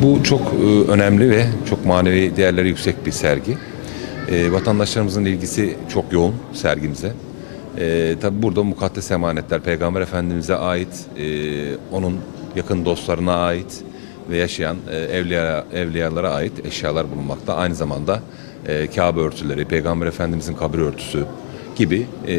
Bu çok e, önemli ve çok manevi değerleri yüksek bir sergi. E, vatandaşlarımızın ilgisi çok yoğun sergimize. E, Tabi burada mukaddes emanetler Peygamber Efendimiz'e ait, e, onun yakın dostlarına ait ve yaşayan e, evliya, evliyalara ait eşyalar bulunmakta. Aynı zamanda e, Kabe örtüleri, Peygamber Efendimiz'in kabir örtüsü gibi e,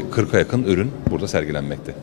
40'a yakın ürün burada sergilenmekte.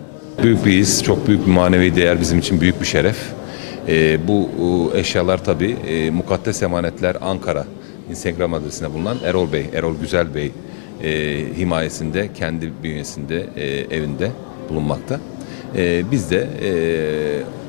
Büyük bir his, çok büyük bir manevi değer bizim için büyük bir şeref. E, bu eşyalar tabi e, Mukaddes Emanetler Ankara Instagram adresine bulunan Erol Bey, Erol Güzel Bey e, himayesinde, kendi bünyesinde, e, evinde bulunmakta. E, biz de e,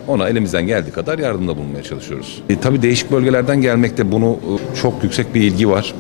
ona elimizden geldiği kadar yardımda bulunmaya çalışıyoruz. E, tabii değişik bölgelerden gelmekte bunu e, çok yüksek bir ilgi var.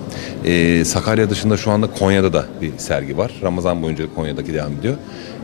E, Sakarya dışında şu anda Konya'da da bir sergi var. Ramazan boyunca Konya'daki devam ediyor.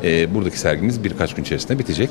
E, buradaki sergimiz birkaç gün içerisinde bitecek.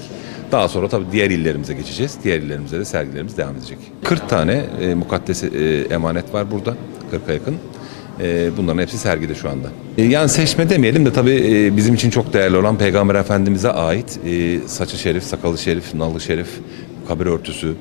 Daha sonra tabii diğer illerimize geçeceğiz. Diğer illerimize de sergilerimiz devam edecek. 40 tane e, mukaddes e, emanet var burada. 40'a yakın. E, bunların hepsi sergide şu anda. E, yani seçme demeyelim de tabii e, bizim için çok değerli olan Peygamber Efendimiz'e ait e, saçı şerif, sakalı şerif, nalı şerif, kabir örtüsü,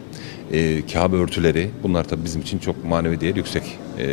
e, Kabe örtüleri bunlar tabii bizim için çok manevi değer yüksek e,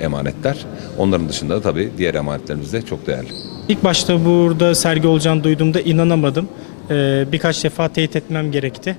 emanetler. Onların dışında da tabii diğer emanetlerimiz de çok değerli. İlk başta burada sergi olacağını duyduğumda inanamadım. Ee, birkaç defa teyit etmem gerekti.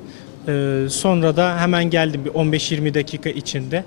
Ee, sonra da hemen geldim bir 15-20 dakika içinde.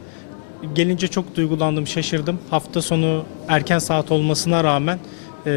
Gelince çok duygulandım, şaşırdım. Hafta sonu erken saat olmasına rağmen e,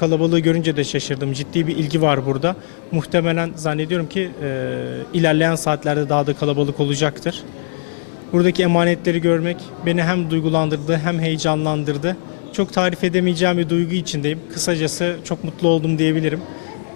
kalabalığı görünce de şaşırdım. Ciddi bir ilgi var burada. Muhtemelen zannediyorum ki e, ilerleyen saatlerde daha da kalabalık olacaktır. Buradaki emanetleri görmek beni hem duygulandırdı hem heyecanlandırdı. Çok tarif edemeyeceğim bir duygu içindeyim. Kısacası çok mutlu oldum diyebilirim.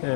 Ee,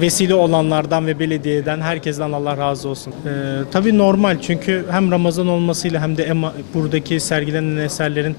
vesile olanlardan ve belediyeden herkesten Allah razı olsun. Ee, tabii normal çünkü hem Ramazan olmasıyla hem de ema- buradaki sergilenen eserlerin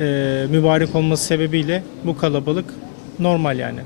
e, mübarek olması sebebiyle bu kalabalık normal yani.